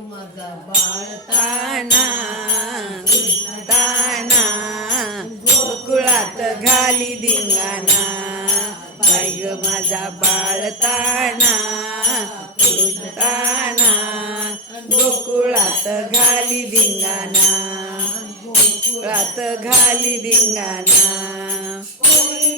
माझा बाळ ताना ताना गोकुळात घाली दिंगाना बाई ग माझा बाळ ताना ताना गोकुळात घाली दिंगाना गोकुळात घाली धिंगाणा. कोणी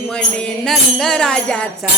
म्हणे नंद राजाचा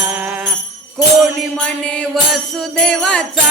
कोणी म्हणे वसुदेवाचा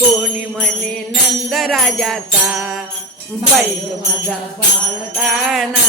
कोणी म्हणे नंद राजाचा माझा बाळताना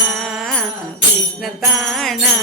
कृष्ण ताणा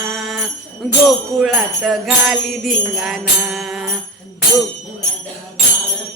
गोकुळात घाली धिंगाणा. गोकुळात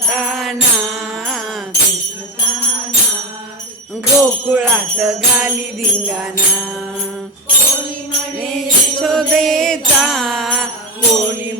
ताना गोकुळात घाली धिंगाणा.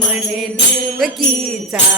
म्हणे देवकीचा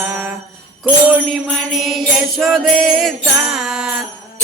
कोणी म्हणे यशोदेचा?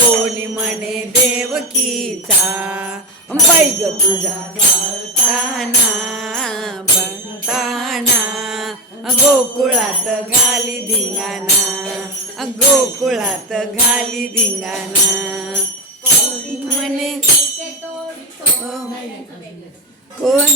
कोणी म्हणे देवकीचा? बैग तुझा ताना गोकुळात घाली धिंगाणा गोकुळात घाली धिंगाणा. म्हणे कोण?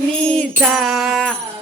मीचा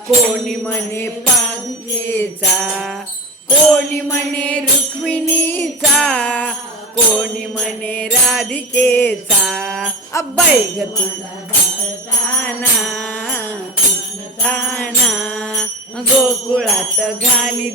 कोणी म्हणे पांगेचा कोणी म्हणे रुक्मिणीचा कोणी म्हणे राधिकेचा. अब्बाई ग तुझा ताना गोकुळात घाली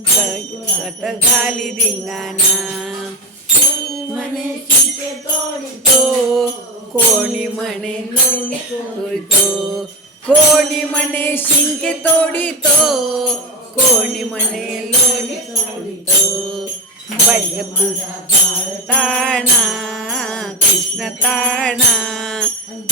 गोकुळात घाली धिंगाणा. म्हणे तो कोणी म्हणे तोडतो कोणी म्हणे शिंके तोडितो कोणी म्हणे लोणी तोडितो. बाई ताणा कृष्ण ताणा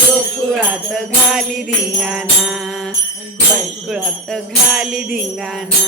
गोकुळात घाली धिंगाणा बैकुळात घाली धिंगाणा.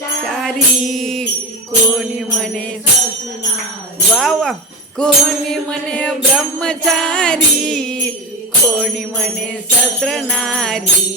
चारी कोणी म्हणे वा वा कोणी म्हणे ब्रह्मचारी कोणी म्हणे सत्र नारी?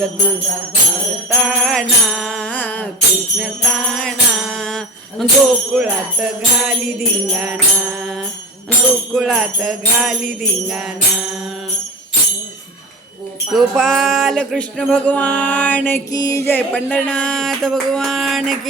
ग तुझा कृष्ण ताणा गोकुळात घाली धिंगाणा गोकुळात घाली धिंगाणा. गोपाल कृष्ण भगवान की जय पंढरनाथ भगवान की